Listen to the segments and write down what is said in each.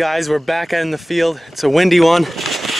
guys, we're back out in the field. It's a windy one.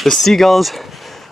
The seagulls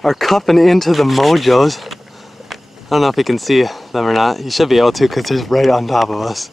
are cupping into the mojos. I don't know if you can see them or not. You should be able to because they're right on top of us.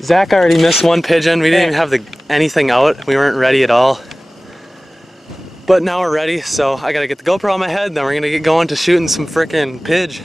Zach already missed one pigeon. We didn't even have the, anything out. We weren't ready at all. But now we're ready, so I gotta get the GoPro on my head, then we're gonna get going to shooting some freaking pidge.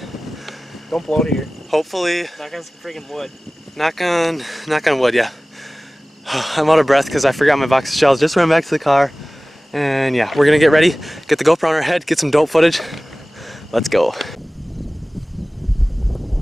Don't blow it here. Hopefully, Knock on some freaking wood. knock on, knock on wood, yeah. I'm out of breath because I forgot my box of shells. Just ran back to the car. And yeah, we're gonna get ready, get the GoPro on our head, get some dope footage. Let's go.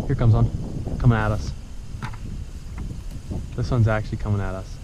Here comes one, coming at us. This one's actually coming at us.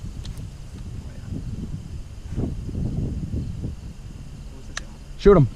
Shoot him.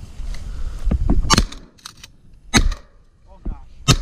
Oh gosh.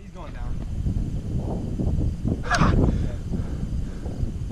He's going down.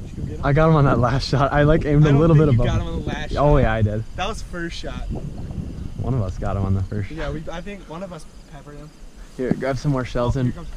Did you go get him? I got him on that last shot. I like aimed I a little bit you above. got him. on the last Oh yeah, I did. That was first shot. One of us got him on the first. Yeah, we, I think one of us peppered him. Here, grab some more shells Oh, in. here comes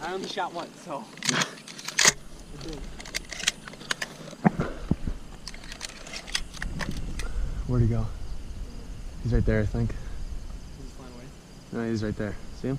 I only shot once, so. Where'd he go? He's right there, I think. He's flying away. No, he's right there. See him?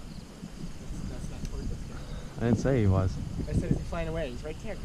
That's, that's not towards us yet. I didn't say he was. I said, is he flying away? He's right there, guy.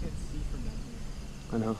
Can't see from down I know.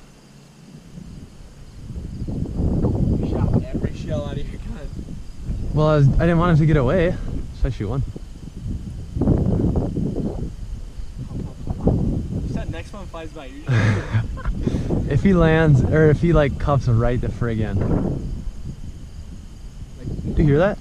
You shot every shell out of your gun. Well, I, was, I didn't want him to get away. Should I shoot one? Next one flies by. If he lands, or if he like cuffs right the friggin'. like, Do you hear that?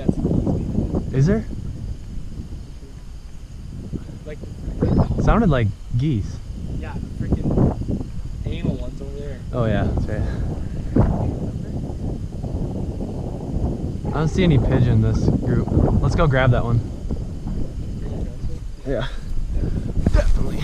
Yeah. Is there? Like, Sounded like geese. yeah, freaking anal ones over there. Oh yeah, that's right. I don't see any pigeon in this group. Let's go grab that one. Yeah. Definitely.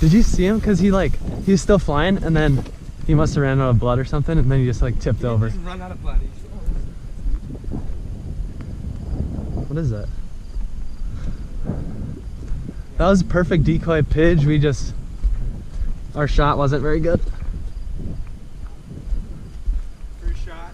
Did you see him? Cause he like he's still flying and then he must have ran out of blood or something and then he just like tipped over. Just run out of blood. He's- What is that? That was a perfect decoy pidge. We just our shot wasn't very good. First shot.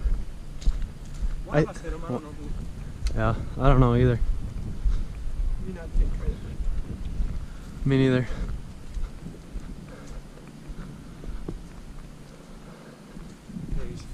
One I- of us hit him. I don't know who. Yeah, I don't know either. You not take credit. Me neither.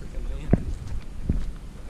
Freaking.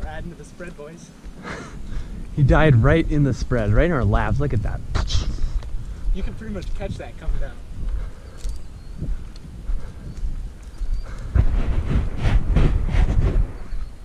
We're adding to the spread, boys. He died right in the spread, right in our laps. Look at that. You can pretty much catch that coming down.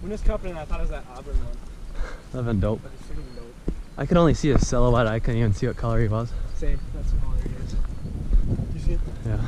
When this cupping, I thought it was that Auburn one, That'd been dope. dope. I could only see his silhouette. I couldn't even see what color he was. Same. That's what color it is. You see it? Yeah.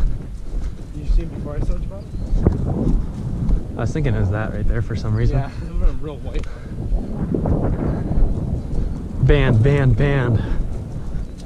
You see him before I told you about it? I was thinking it was that right there for some reason. Yeah, I'm a real white. Band, band, band.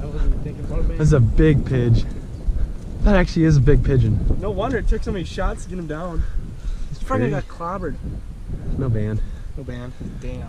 I wasn't even thinking about it. man. This is a big pidge. That actually is a big pigeon. No wonder it took so many shots to get him down. He's probably got clobbered. No band. No band. Damn.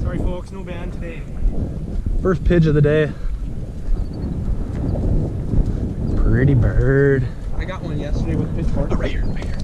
Sorry, folks. No band today. First pigeon of the day. Pretty bird. I got one yesterday with pitchfork. Oh, right here, right here.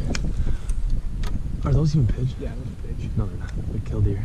Are those even pigeons? Yeah, it was a. No, they're not. They're killdeer.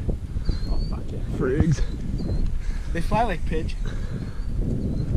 Oh, fuck yeah. Frigs. They fly like pitch.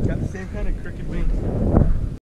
Got the same kind of crooked wings.